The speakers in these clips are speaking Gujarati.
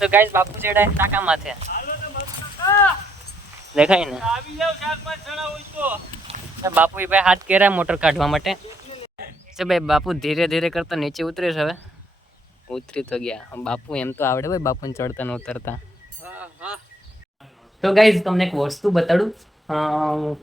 તો ગાઈસ બાપુ ચડે ટાકા માથે દેખાય ને? તો બાપુ ભાઈ હાથ કેરા મોટર કાઢવા માટે. છે ભાઈ, બાપુ ધીરે ધીરે કરતા નીચે ઉતરે છે હવે. ઉતરી તો ગયા. બાપુ એમ તો આવડે ભાઈ, બાપુને ચડતા ને ઉતરતા. તો ગાઈઝ તમને એક વસ્તુ બતાડું.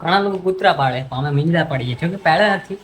ઘણા લોકો કૂતરા પાડે અમે મીંડા પાડીએ છીએ, કે પાડ્યા નથી.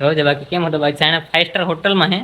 રોજ બાકી કેમ હતો? બાકી સાણા ફાઈવ સ્ટાર હોટલમાં હે.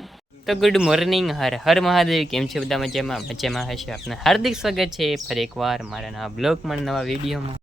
તો ગુડ મોર્નિંગ હર હર મહાદેવ, કેમ છે બધા મજામાં? મજામાં હશે? આપને હાર્દિક સ્વાગત છે ફરી એકવાર મારા નવા બ્લોગમાં નવા વિડીયોમાં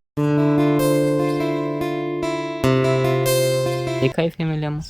દેખાય ફેમિલીમાં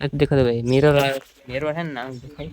નથી દેખાતો ભાઈ. મિરર મિરર છે ને નામ દેખાય.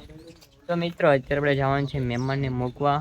તો મિત્રો, અત્યારે આપણે જવાનું છે મહેમાનને મૂકવા.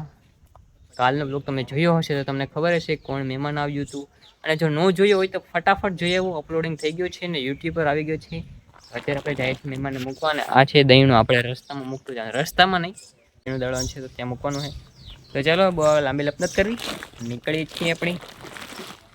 કાલનો બ્લોગ તમે જોયો હશે તો તમને ખબર હશે કોણ મહેમાન આવ્યું હતું. અને જો ન જોયો હોય તો ફટાફટ જોઈએ એવું અપલોડિંગ થઈ ગયું છે ને યુટ્યુબ પર આવી ગયો છે. અત્યારે આપણે જાય છે મહેમાનને મૂકવા આ છે દહીંનું આપણે રસ્તામાં મૂકતું જવાનું રસ્તામાં નહીં એનું દળવાનું છે તો ત્યાં મૂકવાનું છે. તો ચાલો લાંબી લપ કરવી. નીકળીએ છીએ આપણી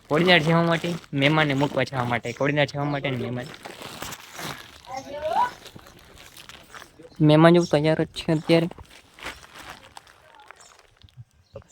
કોડીનાર જવા માટે, મહેમાનને મૂકવા જવા માટે. કોડીનાર જવા માટે મહેમાન. મહેમાન જેવું તૈયાર જ છે અત્યારે.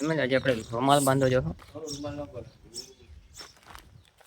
એમ આજે આપણે રૂમાલ બાંધો જો.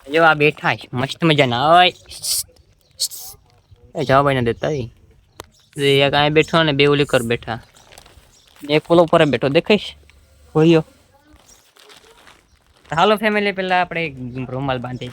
જો આ બેઠા મસ્ત મજાના. ઓય એ જવાબ એને દેતા. એ એક અહીંયા બેઠો ને બે ઓલી કર બેઠા. એક ઓલો ઉપર બેઠો દેખાઈશ હોયો. હાલો ફેમિલી પેલા આપણે રૂમાલ બાંધી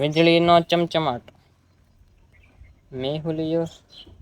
વીજળીનો ચમચમાટ. મેહુલિયો તો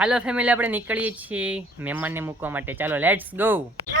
હાલો ફેમિલી આપણે નીકળીએ છીએ મહેમાનને મૂકવા માટે. ચાલો લેટ્સ ગો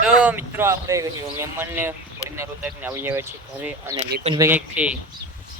તો મિત્રો આપણે મહેમાનને પડીને ઉતારીને આવી જાય છે ઘરે અને નિકુંજભાઈ કંઈક છે.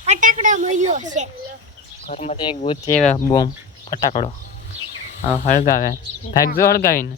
ફટાકડો મળ્યો છે. ઘરમાંથી એક ગોથી આવે બોમ્બ ફટાકડો. હળગાવે. ફેંકજો હળગાવીને.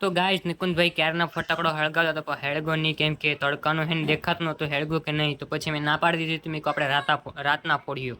તો ગાઈશ નિકુંજભાઈ ક્યારના ફટાકડો હળગાવતા હતા? પણ હેળગો નહીં કેમ કે તડકાનો હે ને દેખાતું નહોતું હેળગો કે નહીં? તો પછી મેં ના પાડી દીધી તો મેં આપણે રાતા રાતના ફોડ્યું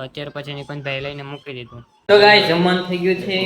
તો અત્યારે પછી નિકુંજભાઈ લઈને મૂકી દીધું. તો ગાય જમવાનું થઈ ગયું છે.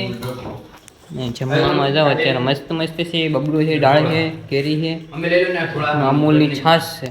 ને જમવામાં અત્યારે મસ્ત મસ્ત છે બબલું છે દાળ છે કેરી છે અમૂલની છાશ છે.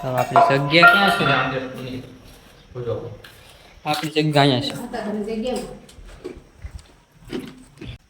તો આપણી જગ્યા ક્યાં છે? આપણી જગ્યા અહીંયા છે.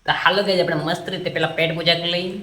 તો હાલો કે આપણે મસ્ત રીતે પેલા પેટ પૂજા કરી લઈએ.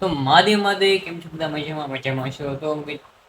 તો મહાદેવ મહાદેવ કેમ છો બધા? મજામાં મજામાં છો? તો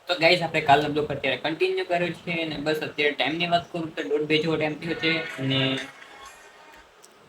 તો ગાઈસ આપણે કાલ બ્લોગ અત્યારે કન્ટિન્યુ કર્યો છે અને બસ અત્યારે ટાઈમની વાત કરું તો દોઢ બે જેવો ટાઈમ થયો છે અને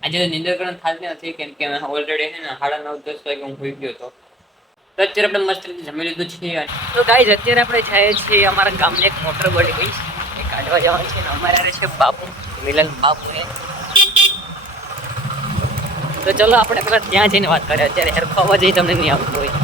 આજે તો નિંદ્રકરણ થતી નથી કેમ કે ઓલરેડી છે ને સાડા નવ, દસ વાગે હું હોઈ ગયો હતો. તો અત્યારે આપણે મસ્ત રીતે જમી લીધું છે તો ગાઈસ અત્યારે આપણે જઈએ છીએ અમારા ગામને એક મોટર બળી ગઈ એ કાઢવા જવાનું છે અમારે છે બાપુ, મિલન બાપુ એ તો ચલો આપણે પેલા ત્યાં જઈને વાત કરીએ, અત્યારે હેરખો અવાજ તમને નહીં આવતો હોય.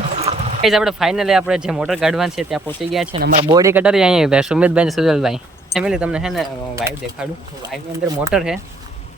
ગાઈસ આપણે ફાઇનલી આપણે જે મોટર કાઢવાનું છે ત્યાં પહોંચી ગયા છે અને અમારા બોડી કટર અહીંયા સુમિતભાઈ સુજલભાઈ. ફેમિલી તમને છે ને વાઈવ દેખાડું. વાઈવની અંદર મોટર છે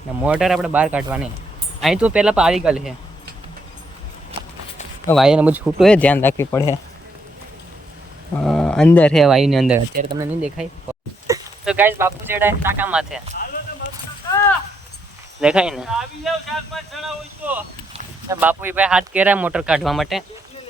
ને મોટર આપણે બહાર કાઢવાની. અહીં તો પહેલાં આવી ગયેલી છે. વાયુને બધું છૂટું છે, ધ્યાન રાખવી પડે. અંદર છે વાયુની અંદર. અત્યારે તમને નહીં દેખાય. તો ગાઈઝ બાપુ ચડાય ટાકા માથે દેખાય ને? બાપુ ભાઈ હાથ કેરા મોટર કાઢવા માટે.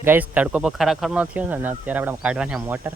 ગાઈસ તડકો પર ખરાખર નો થયો છે ને અત્યારે આપણે કાઢવાની મોટર.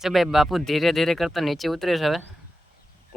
છે ભાઈ બાપુ ધીરે ધીરે કરતા નીચે ઉતરે છે હવે.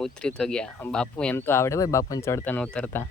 ઉતરી તો ગયા. બાપુ એમ તો આવડે ભાઈ બાપુને ચડતા ને ઉતરતા.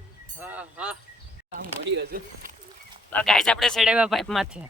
ગાઈસ આપણે ચડાવ્યા પાઇપ માથે.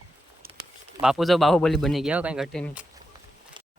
બાપુ તો બાહુબલી બની ગયા કઈ ઘટી નહીં.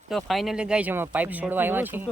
તો ફાઇનલી ગાઈસ અમે પાઇપ છોડવા આવ્યા છીએ.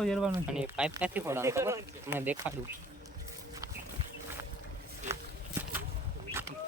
અને પાઇપ ક્યાંથી છોડવાનું ખબર? મેં દેખાડું.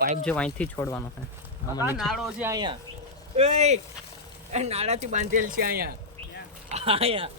પાઇપ જો અહીંથી છોડવાનો છે. નીચે. નાળો છે અહીંયા. એ નાળાથી બાંધેલ છે અહીંયા. અહીંયા.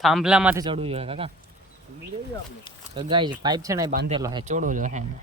થાંભલામાંથી ચડવું જોઈએ કાકા. તો પાઇપ છે ને બાંધેલો છે ચડવું જોઈએ એને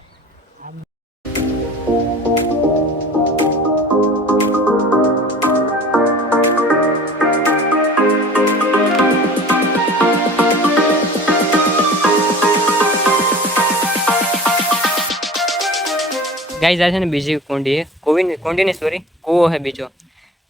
ગાઈસ જાય છે ને બીજી કુંડી. છે કોંડી કુંડીની સોરી કૂવો છે બીજો.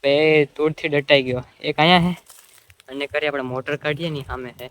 એ તૂરથી દટાઈ ગયો. એક અહીંયા છે અને કરી આપણે મોટર કાઢીએ ને સામે છે.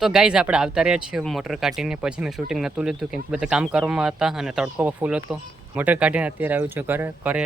તો ગાઈઝ, આપણે આવતા રહ્યા છીએ મોટર કાઢીને. પછી મેં શૂટિંગ નહોતું લીધું કેમ કે બધા કામ કરવામાં હતા અને તડકો ફૂલ હતો. મોટર કાઢીને અત્યારે આવ્યું છું ઘરે. ઘરે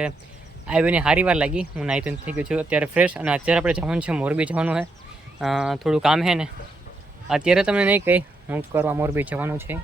આવીને સારી વાર લાગી. હું ધોઈને થઈ ગયું છું. અત્યારે ફ્રેશ અને અત્યારે આપણે જવાનું છે મોરબી જવાનું છે. થોડું કામ છે ને. અત્યારે તમને નહીં કહી, હું કરવા મોરબી જવાનું છે.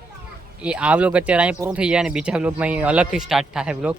એ આ વ્લોગ અત્યારે અહીં પૂરું થઈ જાય અને બીજા વ્લોગમાં અહીં અલગથી સ્ટાર્ટ થાય વ્લોગ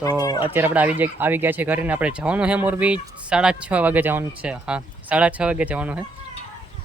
તો અત્યારે આપણે આવી આવી ગયા છે ઘરે ને આપણે જવાનું છે મોરબી. સાડા છ વાગે જવાનું છે. હા સાડા છ વાગે જવાનું છે.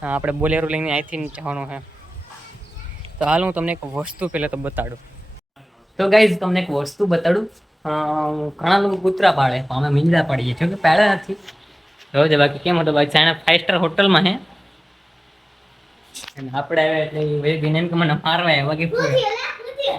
હા, આપણે બોલેરો લઈને અહીંથી જવાનું છે. તો હાલ હું તમને એક વસ્તુ પહેલાં તો બતાડું. તો ગાઈઝ તમને એક વસ્તુ બતાડું. ઘણા લોકો કૂતરા પાડે અમે મીંડા પાડીએ છીએ. કે પાડ્યા નથી. હવે બાકી કેમ હતો? બાકી સાણે ફાઇવ સ્ટાર હોટલમાં હે અને આપણે આવ્યા એટલે એ ગઈને કે મને મારવા આવ્યા કે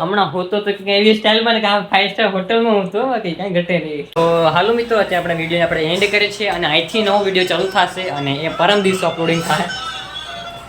હમણાં હોતો તો કે એવી સ્ટાઇલમાં કે આ ફાઇવ સ્ટાર હોટલમાં તો બાકી કાંઈ ઘટે નહીં. તો હાલો મિત્રો અત્યારે આપણે વીડિયો આપણે એન્ડ કરીએ છીએ અને અહીંથી નવો વીડિયો ચાલુ થશે અને એ પરમ દિવસે અપલોડિંગ થાય.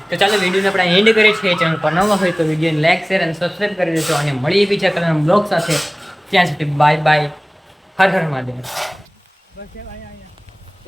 તો ચાલો વિડીયોને આપણે એન્ડ કરીએ છીએ. ચેનલ પર નવા હોય તો વિડીયોને લાઈક શેર અને સબસ્ક્રાઈબ કરી દેજો અને મળીએ બીજા કલરના બ્લોગ સાથે. ત્યાં સુધી બાય બાય હર હર મહાદેવ.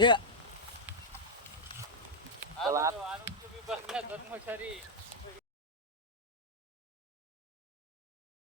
એ ભગના કર્મચારી.